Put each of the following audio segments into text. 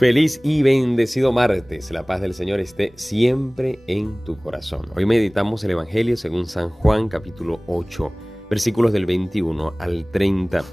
Feliz y bendecido martes. La paz del Señor esté siempre en tu corazón. Hoy meditamos el Evangelio según San Juan capítulo 8, versículos del 21 al 30.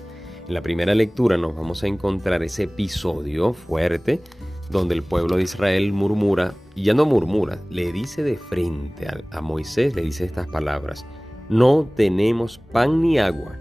En la primera lectura nos vamos a encontrar ese episodio fuerte donde el pueblo de Israel murmura, y ya no murmura, le dice de frente a, a Moisés, le dice estas palabras, no tenemos pan ni agua,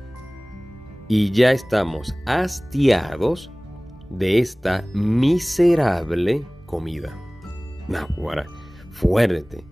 y ya estamos hastiados de esta miserable comida. Nahuara, fuerte.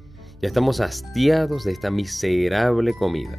Ya estamos hastiados de esta miserable comida.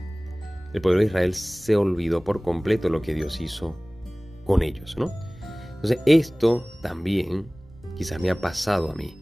El pueblo de Israel se olvidó por completo lo que Dios hizo con ellos, ¿no? Entonces, esto también quizás me ha pasado a mí.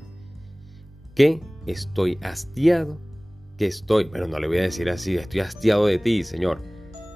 Que estoy hastiado, que estoy, pero no le voy a decir así, estoy hastiado de ti, Señor,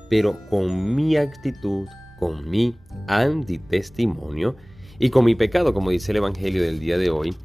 pero con mi actitud, con mi antitestimonio y con mi pecado, como dice el Evangelio del día de hoy.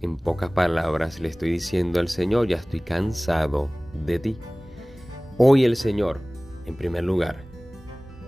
En pocas palabras le estoy diciendo al Señor, ya estoy cansado de ti. Hoy el Señor, en primer lugar,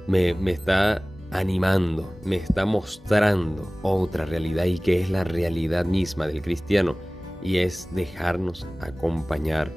me, me está animando, me está mostrando otra realidad y que es la realidad misma del cristiano y es dejarnos acompañar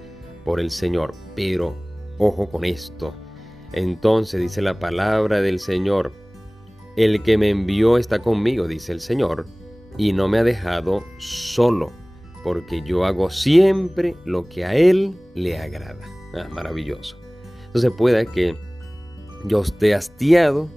por el Señor. Pero ojo con esto, entonces dice la palabra del Señor, el que me envió está conmigo, dice el Señor, y no me ha dejado solo, porque yo hago siempre lo que a Él le agrada. Ah, maravilloso. Entonces puede que yo esté hastiado,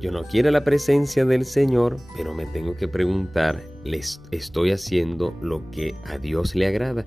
yo no quiero la presencia del Señor, pero me tengo que preguntar, ¿les estoy haciendo lo que a Dios le agrada?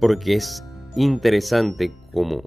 Porque es interesante como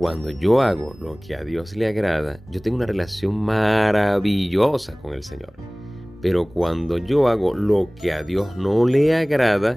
cuando yo hago lo que a Dios le agrada, yo tengo una relación maravillosa con el Señor. Pero cuando yo hago lo que a Dios no le agrada,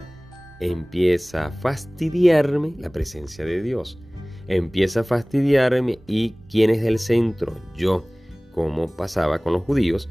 empieza a fastidiarme la presencia de Dios. Empieza a fastidiarme y quién es el centro, yo, como pasaba con los judíos,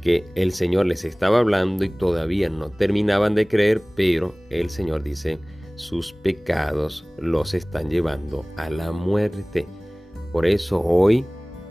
que el Señor les estaba hablando y todavía no terminaban de creer, pero el Señor dice, sus pecados los están llevando a la muerte. Por eso hoy,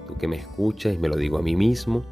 tú que me escuchas y me lo digo a mí mismo,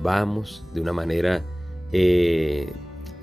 vamos de una manera eh,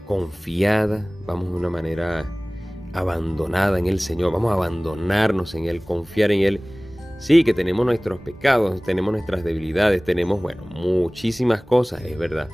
confiada, vamos de una manera abandonada en el Señor, vamos a abandonarnos en Él, confiar en Él. Sí, que tenemos nuestros pecados, tenemos nuestras debilidades, tenemos, bueno, muchísimas cosas, es verdad.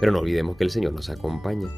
Pero no olvidemos que el Señor nos acompaña,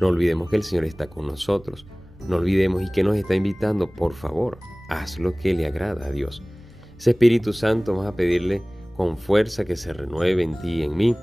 no olvidemos que el Señor está con nosotros. No olvidemos y que nos está invitando, por favor, haz lo que le agrada a Dios. Ese Espíritu Santo vamos a pedirle con fuerza que se renueve en ti y en mí,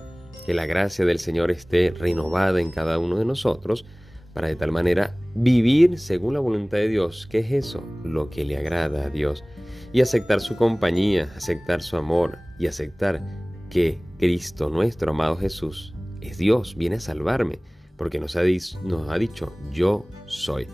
que la gracia del Señor esté renovada en cada uno de nosotros, para de tal manera vivir según la voluntad de Dios. ¿Qué es eso? Lo que le agrada a Dios. Y aceptar su compañía, aceptar su amor y aceptar que Cristo, nuestro amado Jesús, es Dios, viene a salvarme, porque nos ha, nos ha dicho, yo soy.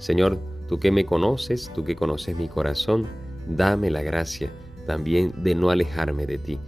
Señor, tú que me conoces, tú que conoces mi corazón, dame la gracia también de no alejarme de ti.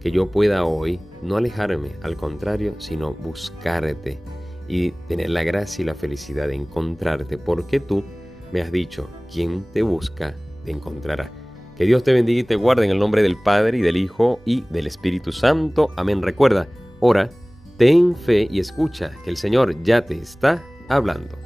Que yo pueda hoy no alejarme, al contrario, sino buscarte y tener la gracia y la felicidad de encontrarte, porque tú me has dicho, quien te busca, te encontrará. Que Dios te bendiga y te guarde en el nombre del Padre y del Hijo y del Espíritu Santo. Amén. Recuerda, ora, ten fe y escucha que el Señor ya te está hablando.